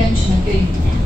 atentamente naquele né?